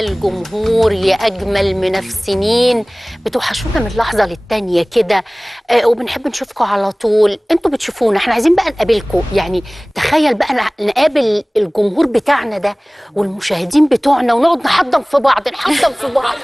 اجمل جمهور يا اجمل منافسين. بتوحشونا من لحظة للتانية كده. آه وبنحب نشوفكم على طول. أنتوا بتشوفونا. إحنا عايزين بقى نقابلكم يعني تخيل بقى نقابل الجمهور بتاعنا ده والمشاهدين بتوعنا ونقعد نحضن في بعض نحضن في بعض.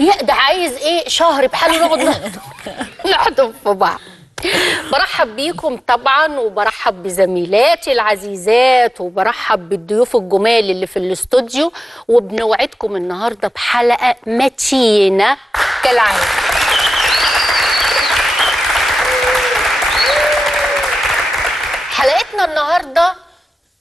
يا ده عايز إيه؟ شهر بحاله نقعد نحضن في بعض. برحب بيكم طبعا وبرحب بزميلاتي العزيزات وبرحب بالضيوف الجمال اللي في الاستوديو وبنوعدكم النهارده بحلقة متينة كالعادة. حلقتنا النهارده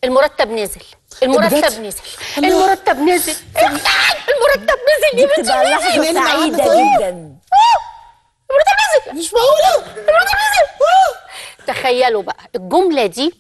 المرتب نزل المرتب؟ نزل المرتب نزل المرتب نزل يا بنتي. بتبقى عملته. جدا. المرتب نزل مش معقولة. المرتب نزل تخيلوا بقى الجملة دي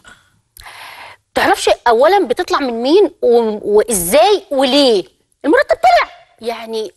تعرفش اولا بتطلع من مين و... وإزاي وليه؟ المرتب طلع. يعني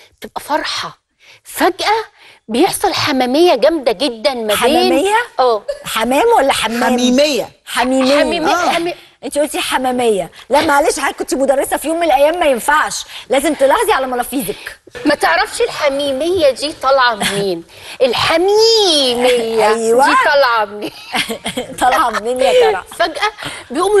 بتبقى فرحة. فجأة بيحصل حمامية جامدة جدا ما بين حمامية؟ آه. حمام ولا حمام؟ حميمية. حميمية. حميمية. آه. حمي- انت قلتي حمامية. لا معلش حضرتك كنت مدرسة في يوم من الأيام؟ ما ينفعش. لازم تلاحظي على ملافيزك ما تعرفش الحميمية دي طالعة منين؟ الحميمية أيوة. دي طالعة منين؟ طالعة منين يا ترى؟ فجأة بيقوموا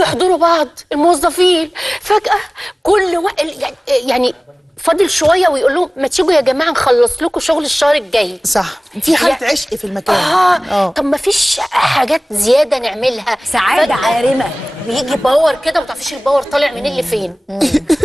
يحضروا بعض الموظفين. فجأة كل واحد يعني فاضل شوية ويقول لهم ما تيجوا يا جماعة نخلص لكم شغل الشهر الجاي. صح. في حالة يا- عشق في المكان. آه. آه. طب ما فيش حاجات زيادة نعملها. سعادة فجأة عارمة. بيجي power كده ما تعرفيش ال power طالع من اللي فين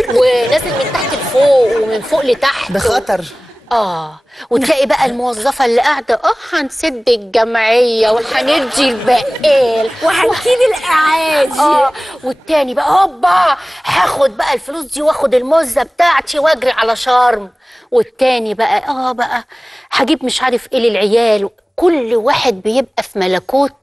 ونازل من تحت لفوق ومن فوق لتحت. ده خطر آه. وتلاقي بقى الموظفة اللي قاعدة آه هنسد الجمعية وهندي البقال وهنكيد الأعاجي آه. والتاني بقى هوبا هاخد بقى الفلوس دي واخد المزه بتاعتي واجري على شرم. والتاني بقى آه بقى هجيب مش عارف إيه للعيال. كل واحد بيبقى في ملكوت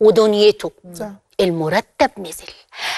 ودنيته. صح. المرتب نزل.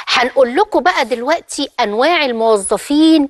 هنقول لكم بقى دلوقتي أنواع الموظفين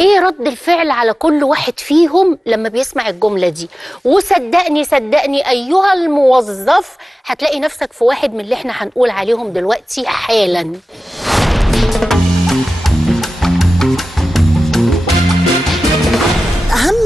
إيه رد الفعل على كل واحد فيهم لما بيسمع الجملة دي؟ وصدقني صدقني أيها الموظف هتلاقي نفسك في واحد من اللي إحنا هنقول عليهم دلوقتي حالا.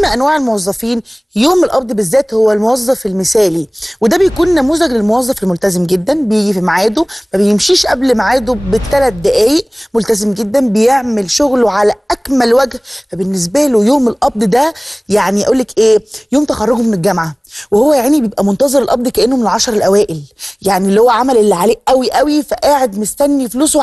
اهم أنواع الموظفين يوم القبض بالذات هو الموظف المثالي. وده بيكون نموذج للموظف الملتزم جدا بيجي في ميعاده ما بيمشيش قبل ميعاده بثلاث دقايق. ملتزم جدا بيعمل شغله على أكمل وجه. فبالنسبة له يوم القبض ده يعني أقول لك إيه يوم تخرجه من الجامعة. وهو يعني بيبقى منتظر القبض كأنه من العشر الأوائل. يعني اللي هو عمل اللي عليه قوي قوي فقاعد مستني فلوسه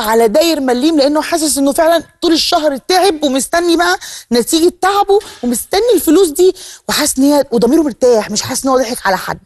على داير مليم لأنه حاسس إنه فعلا طول الشهر تعب ومستني بقى نتيجة تعبه ومستني الفلوس دي. وحاسس إن هي وضميره مرتاح مش حاسس إن هو ضحك على حد.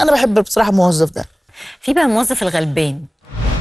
أنا بحب بصراحة الموظف ده. في بقى الموظف الغلبان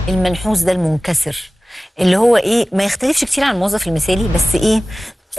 المنحوس ده المنكسر اللي هو إيه ما يختلفش كتير عن الموظف المثالي بس إيه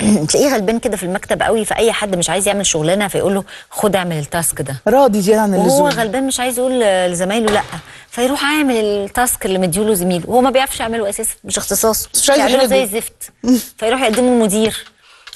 تلاقيه غلبان كده في المكتب قوي فأي حد مش عايز يعمل شغلانة فيقول له خد اعمل ال task ده. راضي زيادة عن وهو اللزوم. غلبان مش عايز يقول لزمايله لأ فيروح عامل التاسك اللي مديوله زميله وهو ما بيعرفش يعمله أساسا مش اختصاصه مش عايز يعمله زي. الزفت. فيروح يقدمه المدير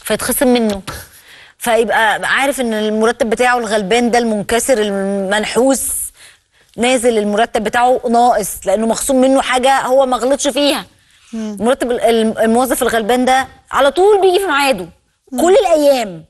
فيتخصم منه. فيبقى عارف إن المرتب بتاعه الغلبان ده المنكسر المنحوس نازل المرتب بتاعه ناقص لأنه مخصوم منه حاجة هو ما غلطش فيها. الم- الموظف الغلبان ده على طول بيجي في ميعاده. كل الأيام.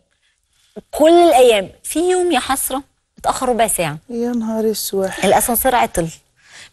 كل الأيام. في يوم يا حسرة اتأخر ربع ساعة. يا نهار أسود. الأسانسير عطل.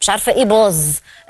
مش عارفة إيه باظ.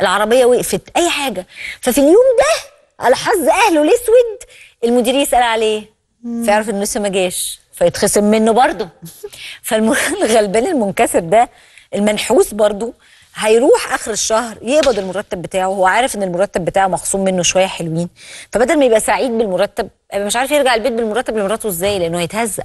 العربية وقفت. أي حاجة. ففي اليوم ده على حظ أهله الأسود المدير يسأل عليه. فيعرف انه لسه ما جاش. فيتخصم منه برضه. فالغلبان المنكسر ده المنحوس برضه هيروح آخر الشهر يقبض المرتب بتاعه هو عارف إن المرتب بتاعه مخصوم منه شوية حلوين. فبدل ما يبقى سعيد بالمرتب يبقى مش عارف يرجع البيت بالمرتب لمراته إزاي؟ لأنه هيتهزق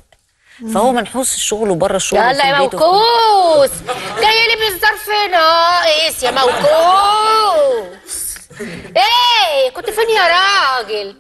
فهو منحوس الشغل وبره الشغل يلا يا موكوس جاي لي بالظرف ناقص يا موكوس إيه كنت فين يا راجل؟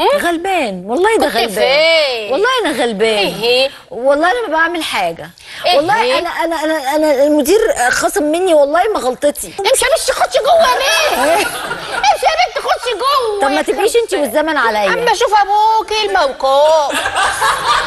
غلبان. والله ده غلبان؟ والله أنا غلبان. إيه؟ والله أنا ما بعمل حاجة. إيه؟ والله أنا أنا أنا أنا المدير خصم مني والله ما غلطتي. امشي يا بنت خشي جوه ليه؟ امشي يا بنت خشي جوه. طب ما تبقيش انت والزمن عليا. أما أشوف ابوكي الموكوس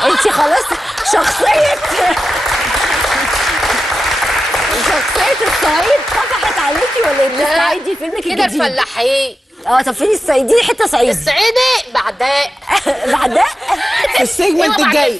انت خلاص شخصية. شخصية الصعيد طفحت عليكي ولا إيه الصعيد دي فيلمك كده الجديد؟ الفلاحين؟ آه طب فين الصعيدي حتة صعيدي الصعيدي بعدها بعدها في السيجمنت الجاي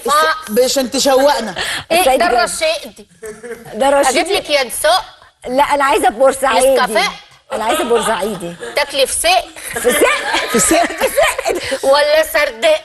عشان تشوقنا إيه ده جاي. الرشيد. ده أجيب رشيد لك ينسق لا أنا عايزة بورسعيدي. نسكافيه. أنا عايزة بورسعيدي تاكلي في السقف في السيج ولا سردق.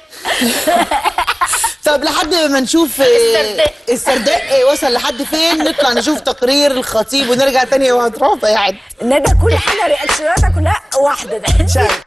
طب لحد ما نشوف آه، السرداء. السرداء آه، وصل لحد فين؟ نطلع نشوف تقرير الخطيب ونرجع تاني يا هتروح يا عد ندى كل حاجة رياكشناتها كلها واحدة ده. شايف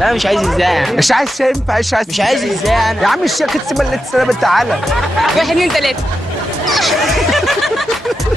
لا مش عايز إزاي؟ يعني مش عايز ينفع مش عايز مش عايز إزاي أنا؟ يا عم الشيخ تسيب اللي تعالى واحد اتنين تلاتة.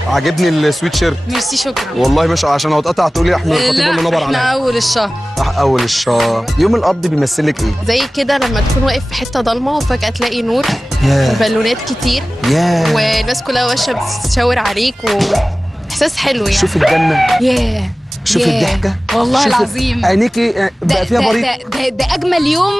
عاجبني السويت شيرت. ميرسي شكرا. والله مش عشان لو اتقطع تقولي احمد الخطيب اللي نبر إحنا عليا أول الشهر. راح أول الشهر. يوم القبض بيمثل لك إيه؟ زي كده لما تكون واقف في حتة ضلمة وفجأة تلاقي نور ياه. بالونات كتير. ياه. والناس كلها وشه بتشاور عليك واحساس حلو يعني. شوفي الجنة. ياه. شوفي ياه. الضحكة. والله شوفي العظيم. عينيكي آه، ده بقى فيها ده, بريق. ده, ده, ده أجمل يوم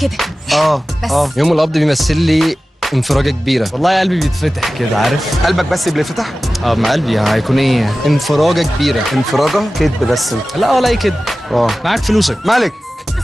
كده. آه بس. آه. يوم القبض بيمثل لي انفراجة كبيرة. والله قلبي بيتفتح كده عارف؟ قلبك بس بيفتح؟ آه ما قلبي هيكون إيه؟ انفراجة كبيرة. انفراجة؟ كدب بس. لا ولا أي كده آه. معاك فلوسك. مالك؟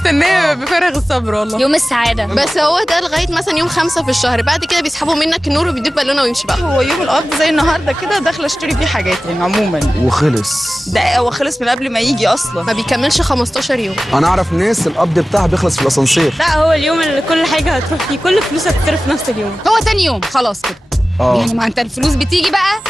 مستنية بفارغ الصبر والله. يوم السعادة. بس هو ده لغاية مثلا يوم خمسة في الشهر. بعد كده بيسحبوا منك النور وبيدوك بالونه ويمشي بقى. هو يوم القبض زي النهارده كده داخلة اشتري فيه حاجات يعني عموما. وخلص. ده هو خلص من قبل ما يجي أصلا. ما بيكملش 15 يوم. أنا أعرف ناس القبض بتاعها بيخلص في الأسانسير. لا هو اليوم اللي كل حاجة هتروح فيه كل فلوسك هتصرف في نفس اليوم. هو تاني يوم. خلاص كده. آه. يعني ما أنت الفلوس بتيجي بقى.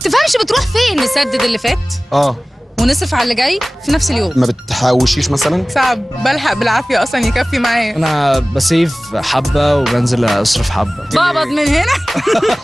تفهمش بتروح فين؟ نسدد اللي فات. آه. ونصرف على اللي جاي في نفس اليوم. ما بتحوشيش مثلا؟ صعب بلحق بالعافية أصلا يكفي معايا. أنا بسيف حبة وبنزل أصرف حبة. بقبض من هنا.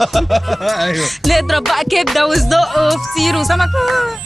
أيوه. نضرب بقى كبدة وصدق وفطير وسمك.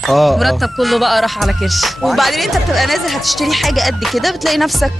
آه آه. مرتب كله بقى راح على كرش. وبعدين أنت بتبقى نازل هتشتري حاجة قد كده بتلاقي نفسك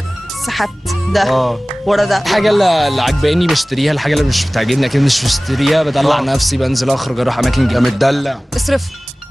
سحبت ده آه. ورا ده. الحاجة اللي عجباني بشتريها الحاجة اللي مش بتعجبني أكيد مش بشتريها بدلع آه. نفسي بنزل أخرج أروح أماكن جديده متدلع اصرف.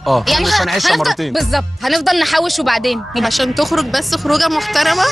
آه يعني مش هنعيشها هنفضل- مرتين. بالظبط هنفضل نحوش وبعدين. عشان تخرج بس خروجة محترمة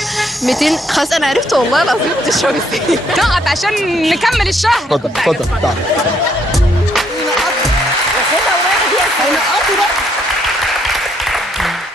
200 خلاص أنا عرفت والله العظيم بتشرب إزاي نقط عشان نكمل الشهر. اتفضل اتفضل تعال.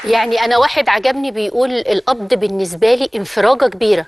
يعني أنا واحد عجبني بيقول القبض بالنسبة لي انفراجة كبيرة.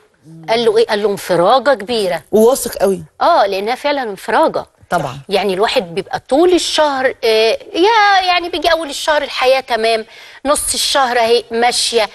قال له إيه؟ قال له انفراجة كبيرة. وواثق قوي. آه لأنها فعلا انفراجة. طبعا. يعني الواحد بيبقى طول الشهر آه يا يعني بيجي أول الشهر الحياة تمام نص الشهر أهي ماشية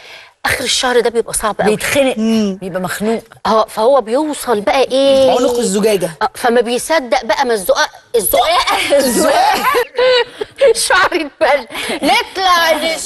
آخر الشهر ده بيبقى صعب قوي بيتخنق بيبقى مخنوق. آه فهو بيوصل بقى إيه؟ عنق الزجاجه آه، فما بيصدق بقى ما الزقاق الزقاق الزقاق شعر اتبل نطلع نشوف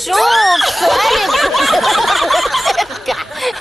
سؤال. ارجع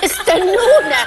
استنونا.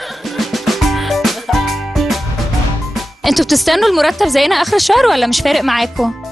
أنتوا بتستنوا المرتب زينا آخر الشهر ولا مش فارق معاكم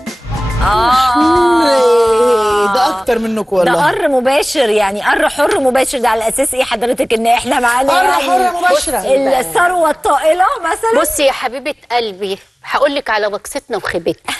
إيه، ده أكتر منكم ده والله. قر مباشر يعني قر حر مباشر ده على أساس إيه حضرتك إن إحنا معانا قر يعني حر مباشرة. الثروة الطائلة مثلا. بصي يا حبيبة قلبي هقول لك على وكستنا وخيبتنا.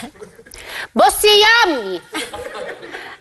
بصي يا امي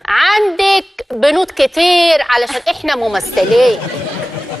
عندك بنود كتير علشان إحنا ممثلين.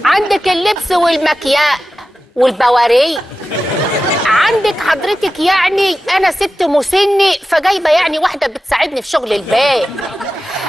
عندك اللبس والمكياج. والبواري. عندك حضرتك يعني أنا ست مسني فجايبة يعني واحدة بتساعدني في شغل البيت.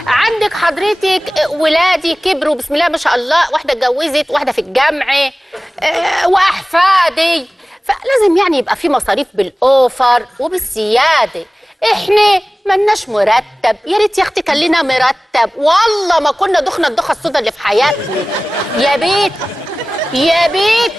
عندك حضرتك ولادي كبروا بسم الله ما شاء الله واحدة اتجوزت واحدة في الجامعة آه، وأحفادي. فلازم يعني يبقى في مصاريف بالأوفر وبالزيادة. إحنا ملناش مرتب. يا ريت يا أختي كان لنا مرتب. والله ما كنا دخنا الدخة السودا اللي في حياتنا. يا بيت. يا بيت.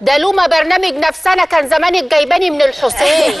ده لوما برنامج نفسنا كان زمانك جايباني من الحسين.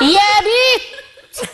يا بيت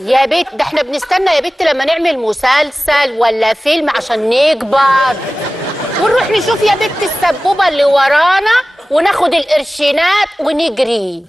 يا بيت ده إحنا بنستنى يا بيت لما نعمل مسلسل ولا فيلم عشان نكبر. ونروح نشوف يا بيت السبوبة اللي ورانا وناخد القرشينات ونجري.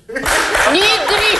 نجري.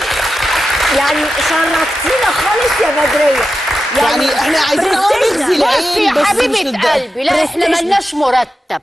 يعني شرفتينا خالص يا بدرية. يعني إحنا عايزين آه العين يا بس مش حبيبة. قلبي لا إحنا. ملناش مرتب.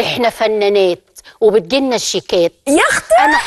إحنا فنانات وبتجيلنا الشيكات. يا أختي! أنا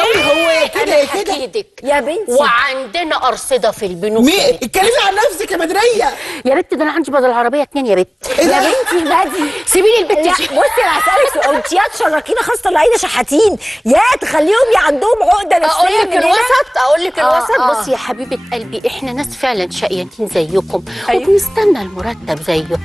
قوي هو يا كده. كده يا بنتي. وعندنا أرصدة في البنوك. مين. اتكلمي عن نفسك يا بدرية. يا بنت ده أنا عندي بدل العربية اتنين يا بنت إيه ده؟ يا بنتي هادي سيبي لي البنت لا دي. بصي أنا سؤال. انت يا تشركينا خاص طلعينا شحاتين. يا تخليهم يا عندهم عقدة نفسية أقول لك. الوسط أقول لك آه، الوسط. آه. بصي يا حبيبة قلبي إحنا ناس فعلا شقيانين زيكم أيوة. وبنستنى المرتب زيه.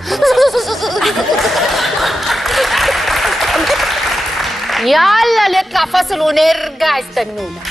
يلا نطلع فاصل ونرجع استنونا.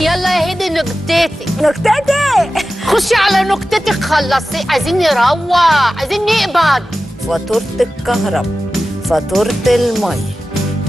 يلا يا هدي نكتتك نكتتي خشي على نكتتك خلصي عايزين نروح عايزين نقبض. فاتورة الكهرباء فاتورة المي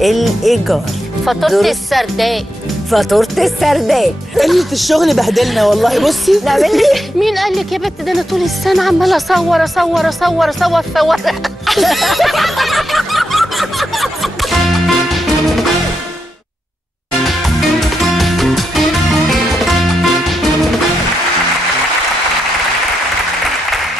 الإيجار. فاتورة السرداء فاتورة السرداب. قلة الشغل بهدلنا والله بصي. نعمل لي مين قال لك يا بنت ده أنا طول السنة عمالة أصور أصور أصور أصور في ورق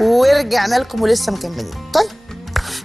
ورجعنا لكم ولسه مكملين. طيب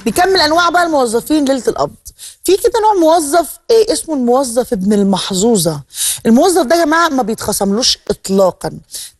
نكمل أنواع بقى الموظفين ليلة القبض في كده نوع موظف آه، اسمه الموظف ابن المحظوظة. الموظف ده يا جماعة ما بيتخصملوش اطلاقا.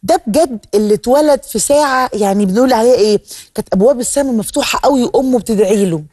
ده بجد اللي اتولد في ساعة يعني بنقول عليه إيه كانت أبواب السماء مفتوحة قوي وأمه بتدعي له.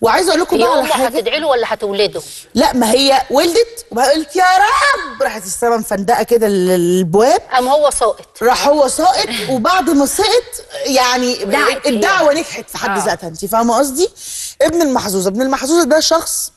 وعايزه أقول لكم بقى على حاجة هتدعي له ولا هتولده؟ لا ما هي ولدت وبقى قلت يا رب! راحت السما مفندقة كده ال- الابواب قام هو ساقط. راح هو ساقط وبعد ما سقط يعني. الدعوة نجحت في حد آه. ذاتها انت فاهمة قصدي؟ ابن المحظوظه ابن المحظوظه ده شخص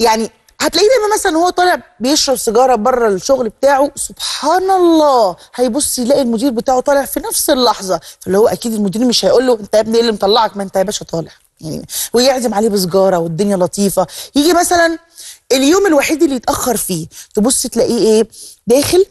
يعني هتلاقيه دايما مثلا وهو طالع بيشرب سيجارة بره الشغل بتاعه سبحان الله! هيبص يلاقي المدير بتاعه طالع في نفس اللحظة فاللي هو أكيد المدير مش هيقول له أنت يا ابني إيه اللي مطلعك؟ ما أنت يا باشا طالع يعني ويعزم عليه بسجارة والدنيا لطيفة. يجي مثلا اليوم الوحيد اللي يتأخر فيه تبص تلاقيه إيه؟ داخل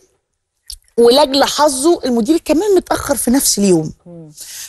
ولاجل حظه المدير كمان متأخر في نفس اليوم.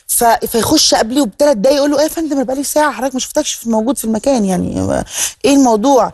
ف... فيخش قبليه بثلاث دقايق يقول له إيه يا فندم أنا بقالي ساعة حضرتك ما شفتكش في- موجود في المكان يعني إيه الموضوع؟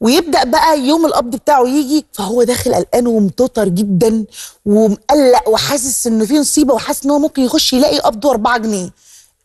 ويبدأ بقى يوم القبض بتاعه يجي فهو داخل قلقان ومتوتر جدا ومقلق وحاسس إنه في نصيبه وحاسس إن هو ممكن يخش يلاقي قبضه 4 جنيه.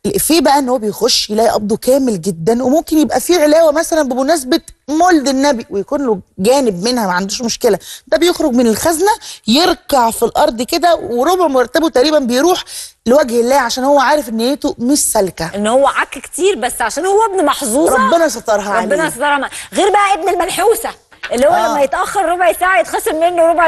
الافيه بقى إن هو بيخش يلاقي قبضه كامل جدا وممكن يبقى فيه علاوة مثلا بمناسبة مولد النبي ويكون له جانب منها ما عندوش مشكلة ده بيخرج من الخزنة يركع في الأرض كده وربع مرتبه تقريبا بيروح لوجه الله عشان هو عارف إن نيته مش سالكة إن هو عك كتير بس عشان هو ابن محظوظة ربنا سترها ربنا عليه سترها معاه. غير بقى ابن المنحوسة اللي هو آه. لما يتأخر ربع ساعة يتخصم منه ربع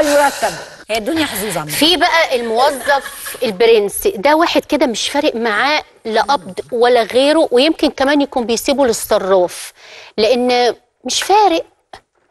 المرتب هي الدنيا حظوظة. في بقى الموظف البرنس ده واحد كده مش فارق معاه لا قبض ولا غيره ويمكن كمان يكون بيسيبه للصراف لأن مش فارق.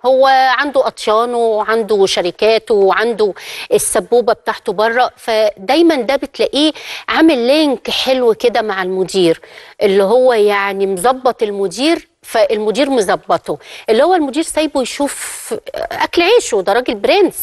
هو عنده اطيانه وعنده شركاته وعنده السبوبة بتاعته بره فدايما ده بتلاقيه عامل لينك حلو كده مع المدير اللي هو يعني مظبط المدير فالمدير مظبطه. اللي هو المدير سايبه يشوف أكل عيشه ده راجل برنس.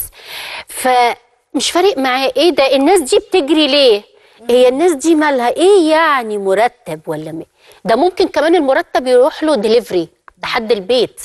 فمش فارق معاه. إيه ده؟ الناس دي بتجري ليه؟ هي الناس دي مالها إيه يعني مرتب ولا م... ده ممكن كمان المرتب يروح له ديليفري لحد البيت.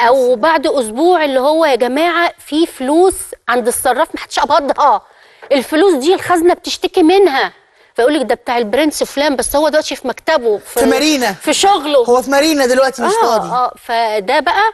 أو بعد أسبوع اللي هو يا جماعة في فلوس عند الصراف ما حدش قبضها. الفلوس دي الخزنة بتشتكي منها. فيقول لك ده بتاع البرنس فلان بس هو دلوقتي في مكتبه في مارينا. في شغله. هو في مارينا دلوقتي مش آه فاضي. آه فده بقى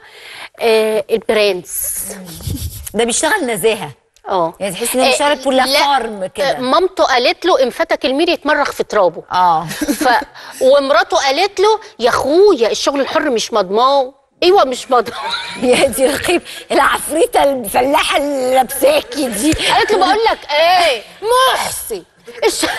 آه البرنس. ده بيشتغل نزاهة. آه يعني تحس انه بيشتغل بولا لا، فارم كده؟ آه، مامته قالت له إن فاتك الميري يتمرغ في ترابه. آه. ف... ومراته قالت له يا أخويا الشغل الحر مش مضمون. أيوه مش مضمون. يا دي رقيب العفريتة الفلاحة اللي لابساكي دي. قالت له بقول لك إيه محسن الش...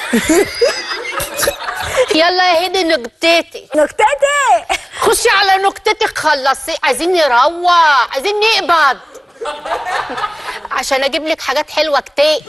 يلا يا هدي نكتتي. نكتتي؟ خشي على نكتتك خلصي. عايزين نروح عايزين نقبض. عشان أجيب لك حاجات حلوة كتير.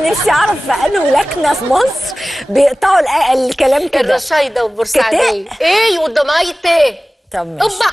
نفسي اعرف في انه لكنة في مصر بيقطعوا الكلام كده. الرشايدة والبورسعيدية. إيه ودميتي طب ماشي. أوبا.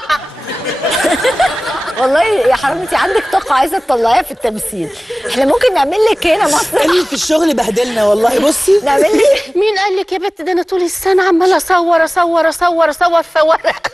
والله يا حرام انت عندك طاقة عايزة تطلعيها في التمثيل. إحنا ممكن نعمل لك هنا مصر. قله الشغل بهدلنا والله. بصي. نعمل لك؟ مين قال لك يا بت؟ ده أنا طول السنة عمالة أصور أصور أصور أصور في ورق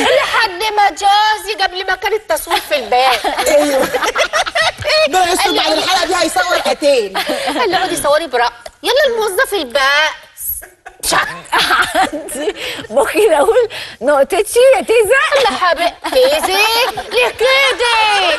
لحد ما جوزي جاب لي مكان التصوير في البيت. ده يستر بعد الحلقة دي هيصور حتة دقيقتين اللي اقعدي صوري برق يلا الموظف البائس عندي ممكن أقول نقطتي يا تيزا لا حبيبتي. ليه كده؟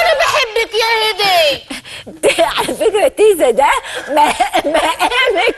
أنا بحبك يا هدي. على فكرة تيزا ده ما- مقامك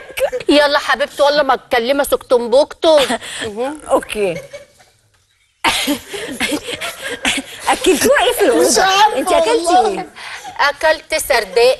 يلا حبيبتي والله ما اتكلمه سكتم بوكتم. أوكي. أكلتوها إيه في الأوضة؟ أنت أكلتي. إيه؟ أكلت سرداء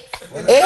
إيه؟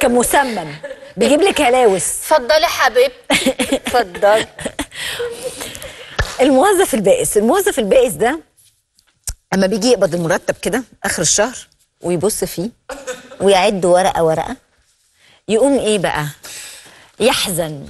كان مسمم بيجيب لك هلاوس. اتفضلي حبيبتي. اتفضلي. الموظف البائس. الموظف البائس ده أما بيجي يقبض المرتب كده آخر الشهر ويبص فيه ويعد ورقة ورقة يقوم إيه بقى؟ يحزن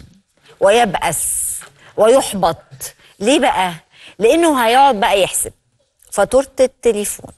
ويبأس ويحبط. ليه بقى؟ لأنه هيقعد بقى يحسب. فاتورة التليفون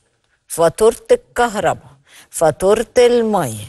فاتورة الكهرباء فاتورة المية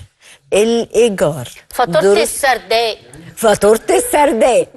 الإيجار فاتورة دروس- السرداء فاتورة السرداء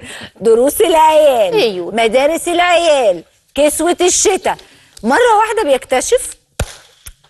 دروس العيال أيوة. مدارس العيال كسوة الشتاء. مرة واحدة بيكتشف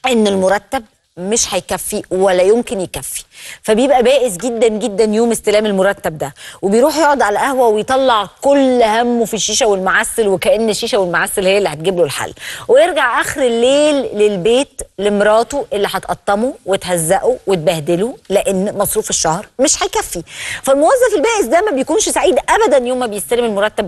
إن المرتب مش هيكفي ولا يمكن يكفي. فبيبقى بائس جدا جدا يوم استلام المرتب ده. وبيروح يقعد على القهوة ويطلع كل همه في الشيشة والمعسل وكأن الشيشة والمعسل هي اللي هتجيب له الحل. ويرجع آخر الليل للبيت لمراته اللي هتقطمه وتهزقه وتبهدله لأن مصروف الشهر مش هيكفي. فالموظف البائس ده ما بيكونش سعيد ابدا يوم ما بيستلم المرتب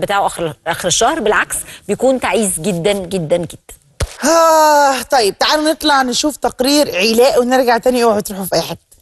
بتاعه اخر آخر الشهر بالعكس بيكون تعيس جدا جدا جدا. آه طيب تعالوا نطلع نشوف تقرير علاء ونرجع تاني. اوعوا تروحوا في أي حتة.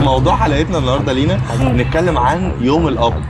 موضوع حلقتنا النهارده لينا نتكلم عن يوم القبض.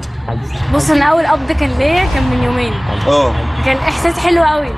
بص أنا أول قبض كان ليا كان من يومين. آه. كان إحساس حلو قوي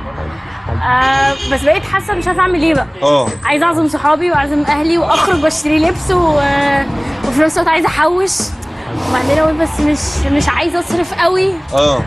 آه بس بقيت حاسة مش عارفة أعمل إيه بقى. آه. عايزة أعزم صحابي وأعزم أهلي وأخرج وأشتري لبس و... وفي نفس الوقت عايزة أحوش. وبعدين أقول بس مش مش عايزة أصرف قوي. آه.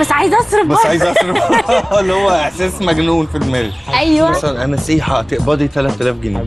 بس عايزة أصرف بس برضه. عايز أصرف. اللي هو إحساس مجنون في دماغي أيوه. مثلا أنا سيحة هتقبضي 3000 جنيه.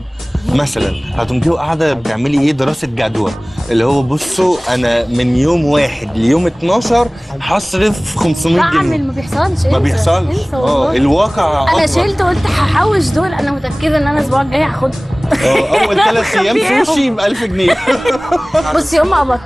مثلا هتقوم جاية قاعدة بتعملي إيه؟ دراسة جدوى. اللي هو بصوا أنا من يوم واحد ليوم 12 هصرف 500 بعمل جنيه. ما بيحصلش. ما بيحصلش. آه. الواقع أنا أكبر. شلت قلت هحوش دول. أنا متأكدة إن أنا الأسبوع الجاي هاخدهم آه أول ثلاث أيام. سوشي ب 1000 جنيه. بص يوم ما قبضت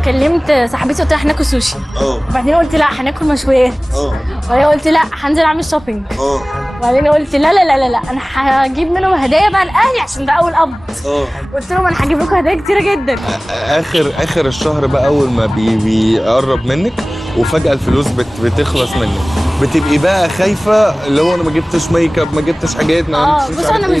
كلمت صاحبتي قلت لها هناكل سوشي. آه. وبعدين قلت لا هناكل مشويات. آه. وبعدين قلت لا هنزل أعمل شوبينج آه. وبعدين قلت لا لا لا لا, أنا هجيب منهم هدايا بقى لأهلي عشان ده أول قبض آه. قلت لهم أنا هجيب لكم هدايا كتيرة جدا. آخر آخر الشهر بقى أول ما بي بيقرب منك وفجأة الفلوس بت بتخلص منك. بتبقي بقى خايفة اللي هو أنا ما جبتش ميك اب ما جبتش حاجات ما آه بص أنا مش إيه.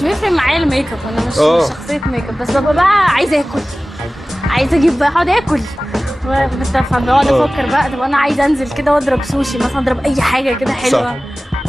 بيفرق معايا الميك اب أنا مش. مش شخصية ميك اب بس ببقى بقى عايزة آكل. عايزة أجيب بقى أقعد آكل. فبقعد آه. أفكر بقى طب أنا عايزة أنزل كده وأضرب سوشي مثلا أضرب أي حاجة كده حلوة.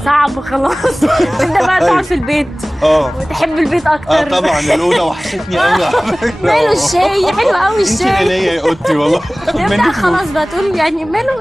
صعب خلاص. تبدا بقى تقعد في البيت. آه. وتحب البيت أكتر. آه طبعا. الاوضه وحشتني قوي على فكرة. ماله الشاي؟ حلو قوي أنت الشاي. غنيه يا أوضتي؟ والله. تبدا خلاص بقى تقول يعني ماله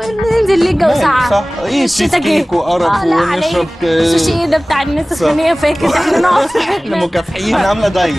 ننزل ليه الجو ساعة. صح. إيه الشتا. كيك وقرف آه، لا ونشرب. ك- السوشي إيه ده بتاع الناس صح. الغنيه فاكر إحنا نقعد في إحنا مكافحين عاملة دايت.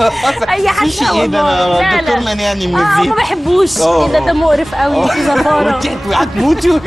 أي سوشي إيه ده؟ أنا. الدكتور منعني من آه الزيت ما بحبوش. آه، إيه ده؟ ده آه. مقرف قوي في زفارة. وانت هتموتي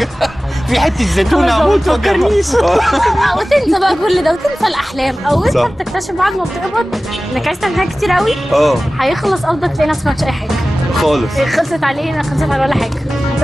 في حتة زيتونة ما واجرب آه، وتنسى بقى كل ده وتنسى الأحلام. أو أنت. بتكتشف بعد ما بتقبض إنك عايز تعمل حاجات كتير قوي آه. هيخلص قبضك تلاقي نفسك ما عملتش أي حاجة. خالص. إيه، خلصت علينا خلصت على ولا حاجة.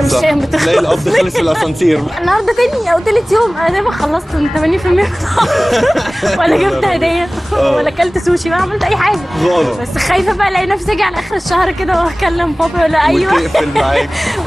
أنت مش. فاهم بتخلص. تلاقي القبض خلص في الأسانسير. النهارده تاني أو تالت يوم أنا دايما خلصت من 80% من القبض. ولا جبت هدية آه. ولا أكلت سوشي ولا عملت أي حاجة. خالص. بس خايفة بقى الاقي نفسي أجي على آخر الشهر كده وأكلم بابا ولا أيوه.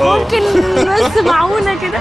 آه. ممكن بس معونة كده.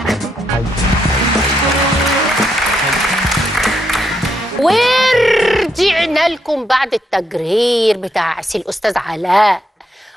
ورجعنا لكم بعد التجرير بتاع سي الأستاذ علاء.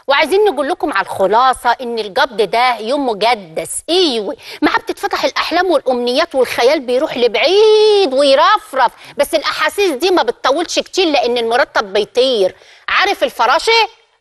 وعايزين نقول لكم على الخلاصة إن القبض ده يوم مقدس. إيوه معاه بتتفتح الأحلام والأمنيات والخيال بيروح لبعيد ويرفرف. بس الأحاسيس دي ما بتطولش كتير لأن المرتب بيطير. عارف الفراشة؟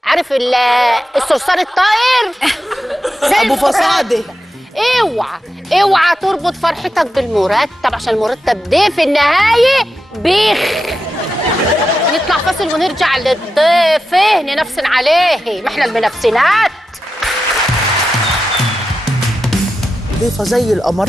عارف ال- الصرصار الطائر؟ أبو فصاده اوعى اوعى تربط فرحتك بالمرتب عشان المرتب ده في النهاية بيخ. نطلع فاصل ونرجع للضيف ننفسن عليه ما إحنا المنفسنات. ضيفة زي القمر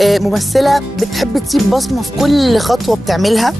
آه، ممثلة بتحب تسيب بصمة في كل خطوة بتعملها.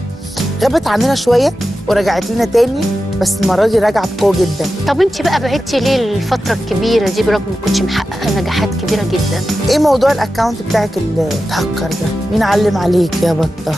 غابت عننا شوية ورجعت لنا تاني بس المرة دي راجعة بقوة جدا. طب انت بقى بعدتي ليه الفترة الكبيرة دي برغم ما كنتش محققة نجاحات كبيرة جدا؟ إيه موضوع الاكونت بتاعك اللي اتهكر ده؟ مين علم عليك يا بطة؟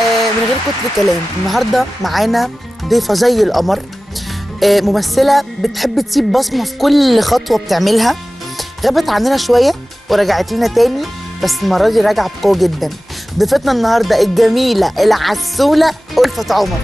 آه، من غير كتر كلام النهارده معانا ضيفة زي القمر آه، ممثلة بتحب تسيب بصمة في كل خطوة بتعملها. غابت عننا شوية ورجعت لنا تاني بس المرة دي راجعة بقوة جدا. ضيفتنا النهارده الجميلة العسولة ألفت عمر.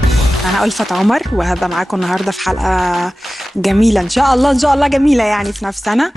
أنا ألفت عمر وهبقى معاكم النهاردة في حلقة جميلة. إن شاء الله إن شاء الله جميلة يعني في نفسنا.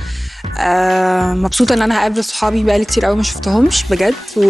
آه مبسوطة إن أنا هقابل صحابي بقالي كتير قوي ما شفتهمش بجد و...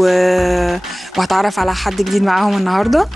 وهتعرف على حد جديد معاهم النهاردة.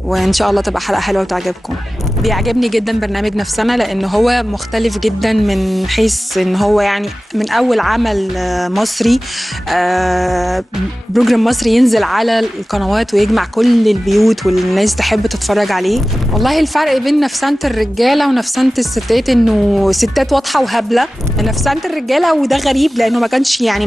وإن شاء الله تبقى حلقة حلوة وتعجبكم. بيعجبني جدا برنامج نفسنا لأن هو مختلف جدا من حيث إن هو يعني من أول عمل آه، مصري آه بروجرام مصري ينزل على القنوات ويجمع كل البيوت والناس تحب تتفرج عليه. والله الفرق بين نفسنة الرجالة ونفسنة الستات إنه ستات واضحة وهبلة. نفسنة الرجالة وده غريب لأنه ما كانش يعني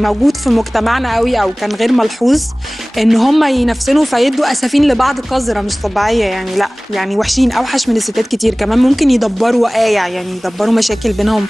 موجود في مجتمعنا قوي أو كان غير ملحوظ إن هم ينفسنوا فيدوا أسفين لبعض قذرة مش طبيعية يعني لأ يعني وحشين أوحش من الستات كتير كمان ممكن يدبروا وقايع يعني يدبروا مشاكل بينهم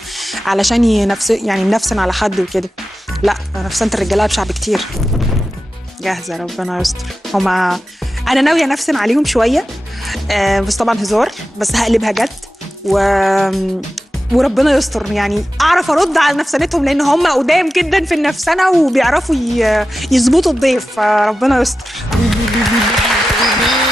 علشان ينفس يعني منفسن على حد وكده. لا نفسنة الرجالة أبشع بكتير. جاهزة ربنا يستر. هما أنا ناوية نفسن عليهم شوية آه بس طبعا هزار بس هقلبها جد و وربنا يستر. يعني أعرف أرد على نفسنتهم لأن هم قدام جدا في النفسنة وبيعرفوا يظبطوا الضيف فربنا يستر.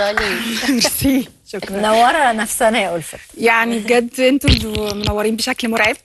ميرسي. شكرا. منورة نفسنا يا ألفت. يعني بجد أنتوا منورين بشكل مرعب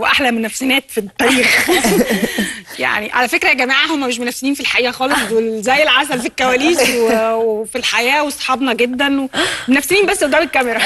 وأحلى من نفسينات في التاريخ. يعني على فكرة يا جماعة هم مش منافسين في الحقيقة خالص دول زي العسل في الكواليس وفي الحياة وأصحابنا جدا ومنافسين بس قدام الكاميرا.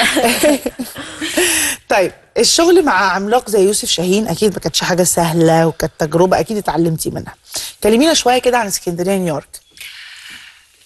طيب الشغل مع عملاق زي يوسف شاهين أكيد ما كانتش حاجة سهلة وكانت تجربة أكيد اتعلمتي منها. كلمينا شوية كده عن اسكندرية نيويورك.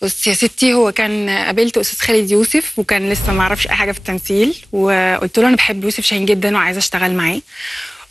بص يا ستي هو كان قابلت أستاذ خالد يوسف وكان لسه ما أعرفش أي حاجة في التمثيل وقلت له أنا بحب يوسف شاهين جدا وعايزة أشتغل معاه.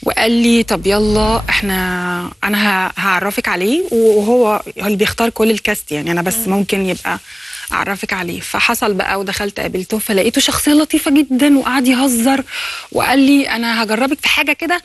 وقال لي طب يلا إحنا أنا هعرفك عليه وهو هو اللي بيختار كل الكاست يعني أنا بس ممكن يبقى أعرفك عليه. فحصل بقى ودخلت قابلته فلقيته شخصية لطيفة جدا وقعد يهزر وقال لي أنا هجربك في حاجة كده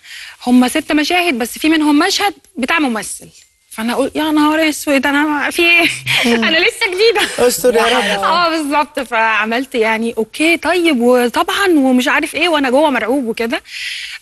هم ست مشاهد بس في منهم مشهد بتاع ممثل. فانا أقول يا نهار اسود أنا في إيه؟ أنا لسه جديدة. استر يا رب. آه بالظبط. فعملت يعني okay طيب وطبعا ومش عارف إيه وأنا جوه مرعوب وكده.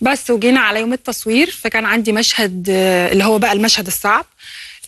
بس وجينا على يوم التصوير فكان عندي مشهد اللي هو بقى المشهد الصعب.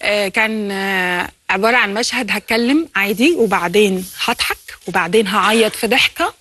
آه، كان آه، عبارة عن مشهد هتكلم عادي وبعدين هضحك وبعدين هعيط في ضحكة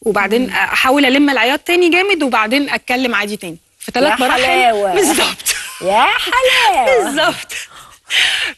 وبعدين أحاول ألم العياط تاني جامد وبعدين أتكلم عادي تاني. في ثلاث مراحل. بالظبط. يا حلاوه بالظبط.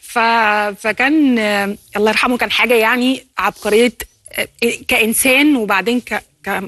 ف... فكان الله يرحمه كان حاجة يعني عبقرية كإنسان وبعدين ك...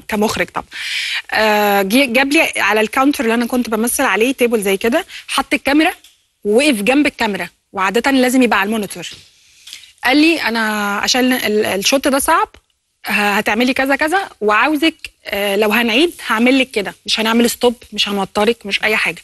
كمخرج طبعا. آه، جاب لي على الكاونتر اللي أنا كنت بمثل عليه table زي كده حط الكاميرا ووقف جنب الكاميرا وعادة لازم يبقى على المونيتور. قال لي أنا عشان ال- ال shot ده صعب هتعملي كذا كذا وعاوزك آه، لو هنعيد هعمل لك كده. مش هنعمل stop مش هنوترك مش أي حاجة.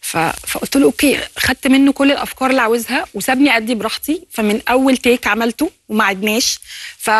ف... فقلت له okay خدت منه كل الأفكار اللي عاوزها وسابني ادي براحتي. فمن أول take عملته وما عدناش ف...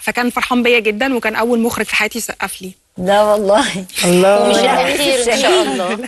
فكان فرحان بيا جدا وكان أول مخرج في حياتي يسقف لي. لا والله. الله. الأخير يوسف إن شاء. الله.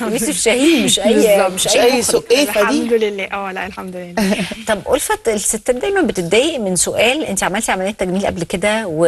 يوسف شاهين مش أي بالظبط. مش أي مخرج. الحمد لله. آه لا الحمد لله. طب ألفت الستات دايما بتتضايق من سؤال أنت عملتي عمليه تجميل قبل كده و...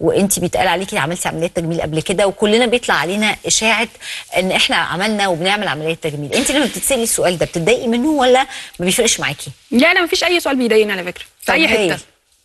وأنت بيتقال عليكي عملتي عمليه تجميل قبل كده وكلنا بيطلع علينا إشاعة إن إحنا عملنا وبنعمل عمليه تجميل. أنت لما بتتسألي السؤال ده بتتضايقي منه ولا ما بيفرقش معاكي؟ لا أنا مفيش أي سؤال بيضايقني على فكرة. في أي. حتة.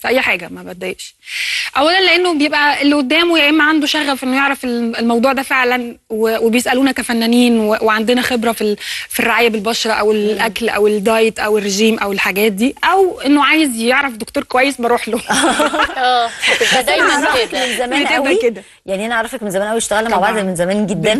في أي حاجة ما بتضايقش. اولا لأنه بيبقى اللي قدامه يا إما عنده شغف إنه يعرف الم- الموضوع ده فعلا وبيسألونا كفنانين وعندنا خبرة في في الرعاية بالبشرة أو الأكل أو الدايت أو الرجيم أو الحاجات دي أو إنه عايز يعرف دكتور كويس بروح له. آه دايما كده. من زمان قوي. كده. يعني أنا أعرفك من زمان قوي اشتغلنا مع. بعض من زمان جدا.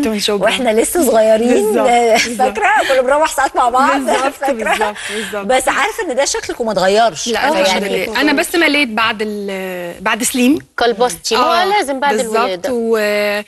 وإحنا لسه صغيرين. فاكرة؟ كنا بنروح ساعات مع بعض. بالظبط بالظبط بس عارفة إن ده شكلك وما اتغيرش. لا أنا يعني يعني أنا بس مليت بعد ال- بعد سليم. كلبستي هو لازم بعد الولادة. و-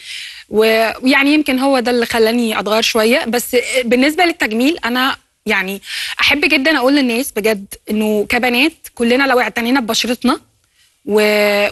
ويعني يمكن هو ده اللي خلاني أتغير شوية. بس بالنسبة للتجميل أنا يعني أحب جدا أقول للناس بجد إنه كبنات كلنا لو اعتنينا ببشرتنا و...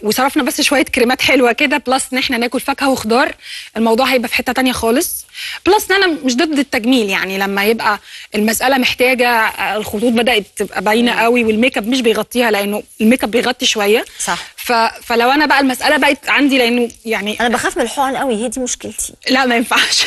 وصرفنا بس شوية كريمات حلوة كده بلس إن إحنا ناكل فاكهة وخضار الموضوع هيبقى في حتة تانية خالص. plus إن أنا مش ضد التجميل يعني لما يبقى المسألة محتاجة آه، الخطوط بدأت تبقى باينة قوي والميك اب مش بيغطيها لأنه الميك اب بيغطي شوية. صح. ف... فلو أنا بقى المسألة بقت عندي لأنه يعني أنا بخاف من الحقن قوي هي دي مشكلتي لا ما ينفعش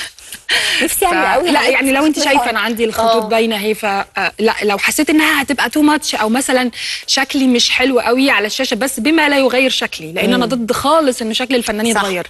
نفسي أعمل قوي لا يعني لو أنت شايفة. أنا عندي الخطوط باينة أهي ف آه، لا لو حسيت إنها هتبقى too much أو مثلا شكلي مش حلو قوي على الشاشة بس بما لا يغير شكلي لأن أنا مم. ضد خالص إن شكل الفنان. يتغير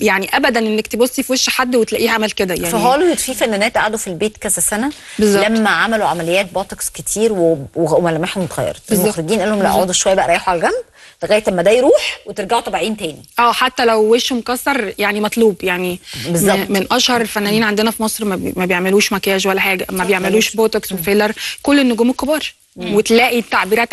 يعني ابدا إنك تبصي في وش حد وتلاقيه عمل كده يعني في هوليوود في فنانات قعدوا في البيت كذا سنة بالظبط. لما عملوا عمليات بوتوكس كتير و- وملامحهم اتغيرت. المخرجين قالوا لهم لا. اقعدوا شوية بقى ريحوا على الجنب لغاية أما ده يروح وترجعوا طبيعيين تاني. آه حتى لو وشه مكسر يعني مطلوب يعني بالظبط. من- أشهر الفنانين عندنا في مصر ما, بي ما بيعملوش مكياج ولا حاجة ما بيعملوش. بوتوكس وفيلر كل النجوم الكبار. مم. وتلاقي التعبيرات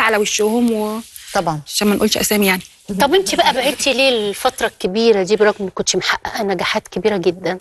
على وشهم و... طبعا. عشان ما نقولش أسامي يعني. طب انت بقى بعدتي ليه الفترة الكبيرة دي برغم انك كنتش محققة نجاحات كبيرة جدا؟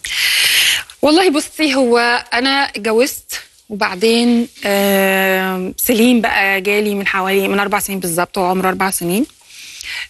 والله بصي هو أنا اتجوزت وبعدين آه سليم بقى جالي من حوالي من أربع سنين بالظبط هو عمره أربع سنين.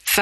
ف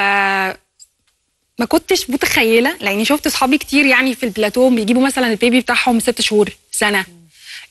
ما كنتش متخيلة لأني شفت أصحابي كتير يعني في البلاتو بيجيبوا مثلا ال baby بتاعهم ست شهور سنة.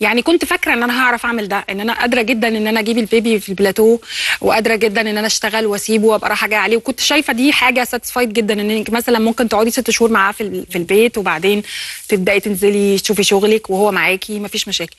يعني كنت فاكرة إن أنا هعرف أعمل ده إن أنا قادرة جدا إن أنا أجيب ال baby في البلاتو وقادرة جدا إن أنا أشتغل وأسيبه وأبقى رايحة جاية عليه. وكنت شايفة دي حاجة satisfied جدا انك مثلا ممكن تقعدي ست شهور معاه في في البيت وبعدين تبدأي تنزلي تشوفي شغلك وهو معاكي مفيش مشاكل.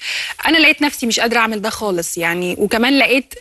أنا لقيت نفسي مش قادرة أعمل ده خالص يعني. وكمان لقيت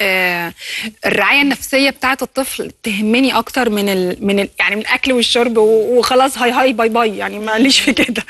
الرعاية النفسية بتاعه الطفل تهمني أكتر من ال من ال يعني من الأكل والشرب وخلاص hi hi bye bye يعني ماليش في كده.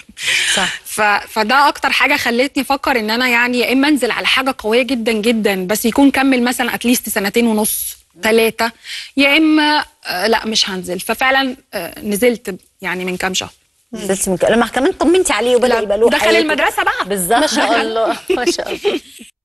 صح. ف فده أكتر حاجة خلتني أفكر إن أنا يعني يا إما أنزل على حاجة قوية جدا جدا بس يكون كمل مثلا at least سنتين ونص ثلاثة يا إما آه لأ مش هنزل. ففعلا آه نزلت يعني من كام شهر. نزلت من لما كمان طمنتي عليه وبدأ يبقى له دخل. المدرسة بقى. بالظبط. ما شاء الله. ما شاء الله.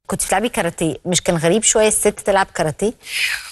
كنت بتلعبي كاراتيه؟ مش كان غريب شوية الست تلعب كاراتيه؟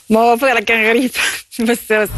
ما هو فعلا كان غريب. بس بس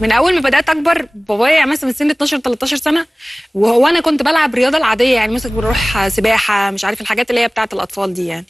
من أول ما بدأت أكبر بابايا يعني مثلا من سن 12 13 سنة وهو أنا كنت بلعب رياضة العادية يعني مثلا بنروح سباحة مش عارف الحاجات اللي هي بتاعة الأطفال دي يعني.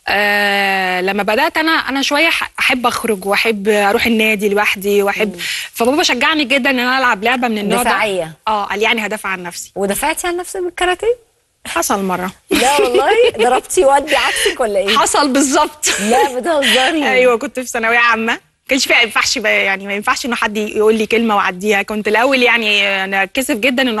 آه لما بدأت أنا أنا شوية أحب أخرج وأحب أروح النادي لوحدي وأحب فبابا شجعني جدا إن أنا ألعب لعبة من النوع ده. دفاعية. آه قال يعني هدافع عن نفسي. ودفعتي عن نفسك بالكاراتيه؟ حصل مرة. لا والله؟ ضربتي ودي عكسك ولا إيه؟ حصل بالظبط. لا بتهزري. أيوه كنت في ثانوية عامة. ما كانش في ما ينفعش يعني ما ينفعش إنه حد يقول لي كلمة وأعديها. كنت الأول يعني أنا كسف جدا إنه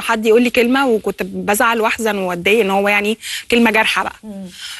حد يقول لي كلمة وكنت بزعل وأحزن واتضايق إن هو يعني كلمة جارحة بقى.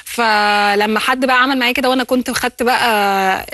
فلما حد بقى عمل معايا كده وأنا كنت خدت بقى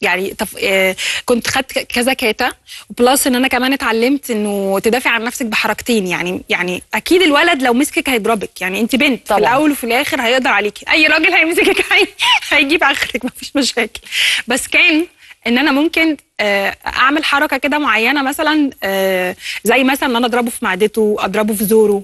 يعني تف... آه، كنت خدت كذا كاتا وبلس إن أنا كمان اتعلمت إنه تدافع عن نفسك بحركتين يعني يعني أكيد الولد لو مسكك هيضربك يعني أنت بنت طبعاً. في الأول وفي الآخر هيقدر عليكي. أي راجل هيمسكك هي... هيجيب آخرك مفيش مشاكل. بس كان إن أنا ممكن آه، أعمل حركة كده معينة مثلا آه، زي مثلا إن أنا أضربه في معدته أضربه في زوره.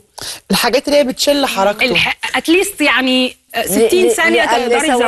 الحاجات اللي هي بتشل حركته. at least يعني آه، ل- 60 ل- ثانية تقدري أو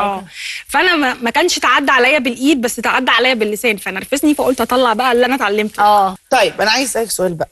آه. فانا ما ما كانش تعدى عليا بالايد بس تعدى عليا باللسان فنرفزني فقلت اطلع بقى اللي أنا اتعلمته. آه. طيب أنا عايز أسألك سؤال بقى.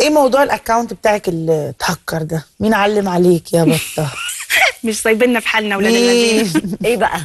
إيه موضوع ال account بتاعك اللي اتهكر ده؟ مين علم عليك يا بطة؟ مش سايبيننا في حالنا ولاد؟ الذين إيه بقى؟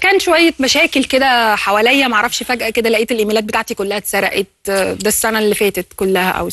كان شوية مشاكل كده حواليا معرفش فجأة كده لقيت ال emailات بتاعتي كلها اتسرقت ده السنة اللي فاتت كلها أو